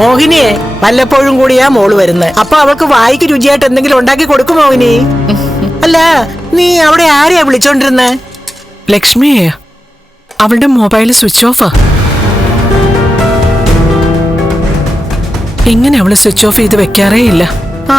മോഹിനിയെ വല്ലപ്പോഴും കൂടിയാ മോൾ വരുന്നത് അപ്പൊ അവൾക്ക് വായിക്ക് രുചിയായിട്ട് എന്തെങ്കിലും ഉണ്ടാക്കി കൊടുക്കും മോഹിനി? അല്ല നീ അവിടെ ആരെയാ വിളിച്ചോണ്ടിരുന്നെ? ലക്ഷ്മിയെ. അവളുടെ മൊബൈൽ സ്വിച്ച് ഓഫാ എങ്ങനെ അവൾ സ്വിച്ച് ഓഫ് ചെയ്ത് വെക്കാറേ ഇല്ല. ആ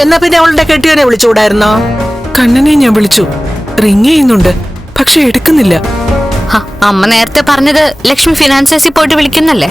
എന്നാ പിന്നെ അവളുടെ കെട്ടിയവനെ വിളിച്ചുകൂടായിരുന്നോ? കണ്ണനെ ഞാൻ വിളിച്ചു. റിങ് ചെയ്യുന്നുണ്ട് പക്ഷെ എടുക്കുന്നില്ല. ഹ, അമ്മ നേരത്തെ പറഞ്ഞത് ലക്ഷ്മി ഫിനാൻസേഴ്സിൽ പോയിട്ട് വിളിക്കുന്നല്ലേ?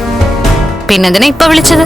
പിന്നെന്തിനാ ഇപ്പൊ വിളിച്ചത്?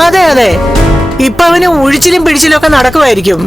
അതെ അതെ. ഇപ്പൊ അവന് ഒഴിച്ചിലും പിടിച്ചിലും ഒക്കെ നടക്കുമായിരിക്കും.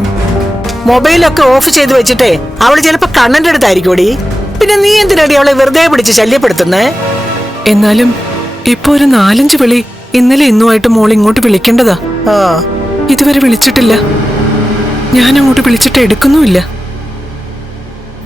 മൊബൈലൊക്കെ ഓഫ് ചെയ്ത് വെച്ചിട്ടേ അവൾ ചിലപ്പോ കണ്ണന്റെ അടുത്തായിരിക്കൂടി പിന്നെ നീ എന്തിനാടി അവളെ വെറുതെ പിടിച്ച് ശല്യപ്പെടുത്തുന്നേ? എന്നാലും ഇപ്പൊ ഒരു നാലഞ്ച് വിളി ഇന്നലെ ഇന്നുമായിട്ട് മോൾ ഇങ്ങോട്ട് വിളിക്കേണ്ടതാ. ആ. ഇതുവരെ വിളിച്ചിട്ടില്ല. ഞാൻ അങ്ങോട്ട് വിളിച്ചിട്ട് എടുക്കുന്നുമില്ല.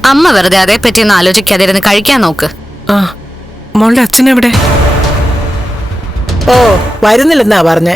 അമ്മ വെറുതെ അതേപ്പറ്റി ഒന്ന് ആലോചിക്കാതിരുന്ന് കഴിക്കാൻ നോക്ക്. ആ. മോളുടെ അച്ഛനെവിടെ? ഓ വരുന്നില്ലെന്നാ പറഞ്ഞേ.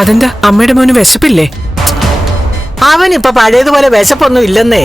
അതെന്താ? അമ്മയുടെ മോന് വിശപ്പില്ലേ? അവനിപ്പൊ പഴയതുപോലെ വിശപ്പൊന്നും ഇല്ലെന്നേ.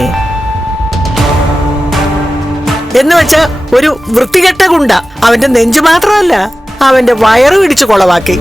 എന്ന് വെച്ചാ ഒരു വൃത്തികെട്ട ഗുണ്ട. അവന്റെ നെഞ്ചു മാത്രമല്ല അവന്റെ വയറ് പിടിച്ച് കൊളവാക്കി.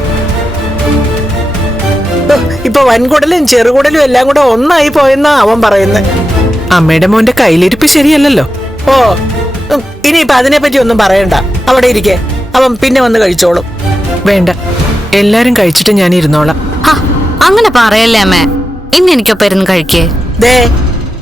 ഇപ്പൊ വൻകുടലും ചെറുകുടലും എല്ലാം കൂടെ ഒന്നായി പോയെന്നാ അവൻ പറയുന്നത് അമ്മയുടെ മോന്റെ കയ്യിലിരിപ്പ് ശരിയല്ലല്ലോ. ഓ ഇനിയിപ്പൊ അതിനെപ്പറ്റി ഒന്നും പറയണ്ട. അവിടെ ഇരിക്കെ. അവൻ പിന്നെ വന്ന് കഴിച്ചോളും. വേണ്ട. എല്ലാരും കഴിച്ചിട്ട് ഞാൻ ഇരുന്നോളാം. അങ്ങനെ പറയല്ലേ അമ്മേ. ഇന്ന് എനിക്കൊപ്പം ഇരുന്ന് കഴിക്കേ. ദേ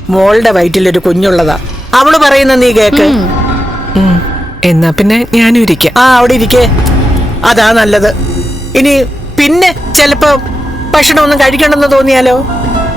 മോളുടെ വയറ്റിലൊരു കുഞ്ഞുള്ളതാ. അവൾ പറയുന്ന നീ കേക്ക്. എന്നാ പിന്നെ ഞാനും ഇരിക്കാം. ആ അവിടെ ഇരിക്കേ. അതാ നല്ലത്. ഇനി പിന്നെ ചിലപ്പോ ഭക്ഷണം ഒന്നും കഴിക്കണമെന്ന് തോന്നിയാലോ?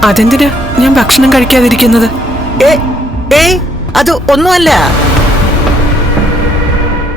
അതെന്തിനാ? ഞാൻ ഭക്ഷണം കഴിക്കാതിരിക്കുന്നത്. ഏ ഏയ് അത് ഒന്നുമല്ല.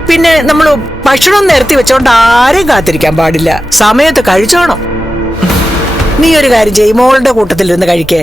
പിന്നെ നമ്മൾ ഭക്ഷണം നിരത്തി വെച്ചോണ്ട് ആരെയും കാത്തിരിക്കാൻ പാടില്ല. സമയത്ത് കഴിച്ചോണം. നീ ഒരു കാര്യം ചെയ് മോളുടെ കൂട്ടത്തിലിരുന്ന് കഴിക്കേ.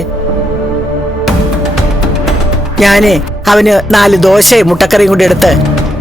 ഞാൻ അവന് നാല് ദോശയും മുട്ടക്കറിയും കൂടി എടുത്ത്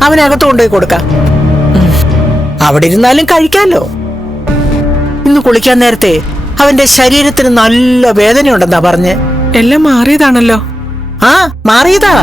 അവനകത്ത് കൊണ്ടുപോയി കൊടുക്കാം. അവിടെ ഇരുന്നാലും കഴിക്കാമല്ലോ ഇന്ന് കുളിക്കാൻ നേരത്തെ അവന്റെ ശരീരത്തിന് നല്ല വേദനയുണ്ടെന്നാ പറഞ്ഞ്. എല്ലാം മാറിയതാണല്ലോ. ആ മാറിയതാ.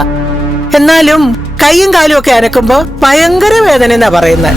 എന്നാലും കൈയും കാലും ഒക്കെ അനക്കുമ്പോ ഭയങ്കര വേദന എന്നാ പറയുന്നത്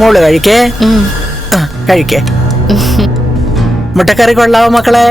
മോൾ കഴിക്കേ? ആ കഴിക്കേ. മുട്ടക്കറി കൊള്ളാവോ മക്കളെ?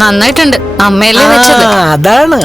നന്നായിട്ടുണ്ട്. അമ്മയല്ലേ വെച്ചത്. ആ, അതാണ്.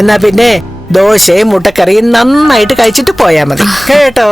എന്നാ പിന്നെ ദോശയും മുട്ടക്കറിയും നന്നായിട്ട് കഴിച്ചിട്ട് പോയാ മതി. കേട്ടോ?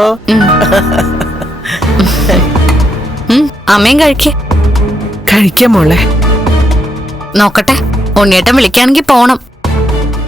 അമ്മയും കഴിക്കേ. കഴിക്കാം മോളെ. നോക്കട്ടെ ഉണ്ണിയേട്ടൻ വിളിക്കാണെങ്കിൽ പോണം.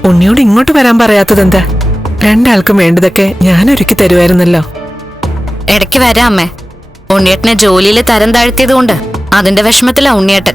ഉണ്ണിയോട് ഇങ്ങോട്ട് വരാൻ പറയാത്തതെന്താ? രണ്ടാൾക്കും വേണ്ടതൊക്കെ ഞാൻ ഒരുക്കി തരുമായിരുന്നല്ലോ ഇടയ്ക്ക് വരാം അമ്മേ. ഉണ്ണിയേട്ടനെ ജോലിയിൽ തരം താഴ്ത്തിയത് കൊണ്ട് അതിന്റെ വിഷമത്തിലാ ഉണ്ണിയേട്ടൻ.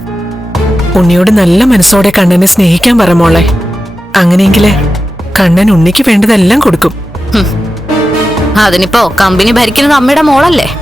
ഉണ്ണിയോട് നല്ല മനസ്സോടെ കണ്ണനെ സ്നേഹിക്കാൻ പറ മോളെ. അങ്ങനെയെങ്കിലേ കണ്ണൻ ഉണ്ണിക്ക് വേണ്ടതെല്ലാം കൊടുക്കും. ഹും. അതിനിപ്പോ കമ്പനി ഭരിക്കുന്നത് അമ്മയുടെ മോളല്ലേ?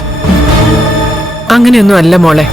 അങ്ങനെയൊന്നും അല്ല മോളെ.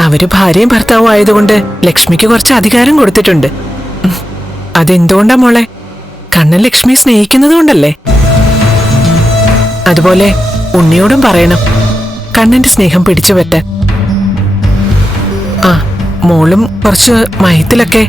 അവർ ഭാര്യയും ഭർത്താവും ആയതുകൊണ്ട് ലക്ഷ്മിക്ക് കുറച്ച് അധികാരം കൊടുത്തിട്ടുണ്ട്. ഉം. അതെന്തുകൊണ്ടാ മോളെ? കണ്ണൻ ലക്ഷ്മി സ്നേഹിക്കുന്നത് കൊണ്ടല്ലേ അതുപോലെ ഉണ്ണിയോടും പറയണം കണ്ണന്റെ സ്നേഹം പിടിച്ചു പറ്റാൻ ആ മോളും കുറച്ച് മയത്തിലൊക്കെ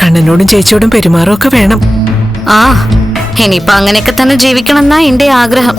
കണ്ണനോടും ചേച്ചിയോടും പെരുമാറുമൊക്കെ വേണം. ആ ഇനിയിപ്പൊ അങ്ങനെയൊക്കെ തന്നെ ജീവിക്കണം എന്നാ എന്റെ ആഗ്രഹം.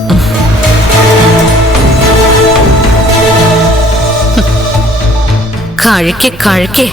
കഴിക്ക് കഴിക്ക്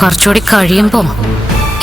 കുറച്ചുകൂടി കഴിയുമ്പോ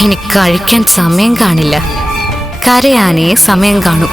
ഇനി കഴിക്കാൻ സമയം കാണില്ല. കരയാനേ സമയം കാണും.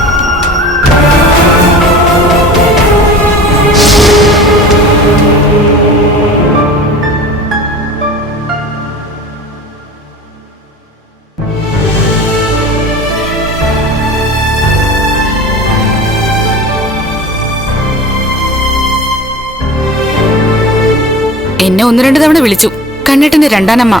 എന്നെ ഒന്ന് രണ്ട് തവണ വിളിച്ചു. കണ്ണേട്ടന്റെ രണ്ടാനമ്മ.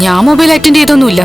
ഞാൻ മൊബൈൽ അറ്റൻഡ് ചെയ്തൊന്നുമില്ല.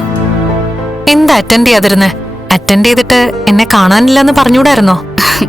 എന്താ അറ്റൻഡ് ചെയ്യാതിരുന്നേ? അറ്റൻഡ് ചെയ്തിട്ട് എന്നെ കാണാനില്ലെന്ന് പറഞ്ഞുകൂടായിരുന്നോ?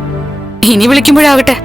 ഇനി വിളിക്കുമ്പോഴാകട്ടെ.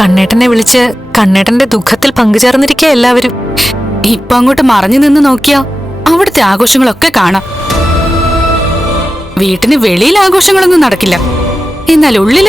കണ്ണേട്ടനെ വിളിച്ച് കണ്ണേട്ടന്റെ ദുഃഖത്തിൽ പങ്കുചേർന്നിരിക്കുക എല്ലാവരും. ഇപ്പൊ അങ്ങോട്ട് മറഞ്ഞു നിന്ന് നോക്കിയാ അവിടുത്തെ ആഘോഷങ്ങളൊക്കെ കാണാം. വീട്ടിന് വെളിയിൽ ആഘോഷങ്ങളൊന്നും നടക്കില്ല. എന്നാൽ ഉള്ളിൽ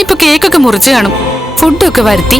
ഇപ്പൊ കേക്കൊക്കെ മുറിച്ച് കാണും. ഫുഡൊക്കെ വരുത്തി.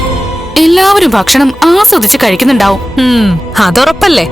എല്ലാവരും ഭക്ഷണം ആസ്വദിച്ച് കഴിക്കുന്നുണ്ടാവും. അതുറപ്പല്ലേ?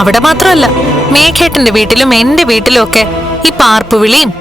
അവിടെ മാത്രമല്ല മേഘേട്ടന്റെ വീട്ടിലും എന്റെ വീട്ടിലും ഒക്കെ ഈ പാർപ്പുവിളിയും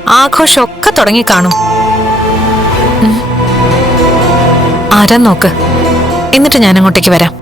തുടങ്ങി കാണും. ആരാ നോക്ക്? എന്നിട്ട് ഞാൻ അങ്ങോട്ടേക്ക് വരാം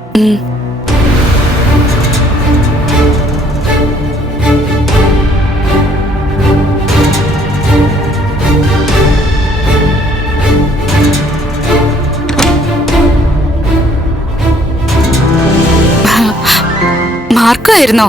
ഉം. മാർക്കായിരുന്നോ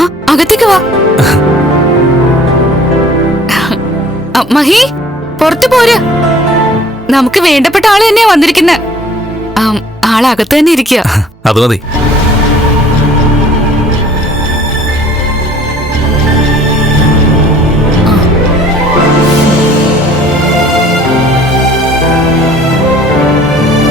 ആ അകത്തേക്ക് വാ. മഹി പുറത്തു പോര്. നമുക്ക് വേണ്ടപ്പെട്ട ആൾ തന്നെയാ വന്നിരിക്കുന്നത് ആളകത്ത് തന്നെ ഇരിക്കുക അത് മതി.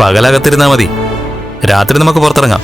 പകലകത്തിരുന്നാ മതി. രാത്രി നമുക്ക് പുറത്തിറങ്ങാം.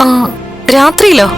ആ രാത്രിയിലോ?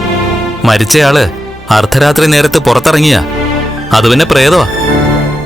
മരിച്ചയാൾ അർദ്ധരാത്രി നേരത്ത് പുറത്തിറങ്ങിയ. അത് പിന്നെ പ്രേതവാ.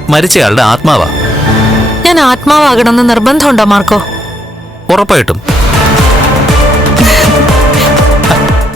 മരിച്ചയാളുടെ ആത്മാവാ. ഞാൻ ആത്മാവാകണമെന്ന് നിർബന്ധമുണ്ടോ മാർക്കോ? ഉറപ്പായിട്ടും.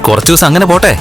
കുറച്ചു ദിവസം അങ്ങനെ പോട്ടെ.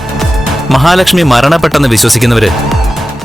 മഹാലക്ഷ്മി മരണപ്പെട്ടെന്ന് വിശ്വസിക്കുന്നവര്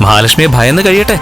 മഹാലക്ഷ്മിയെ ഭയന്ന് കഴിയട്ടെ.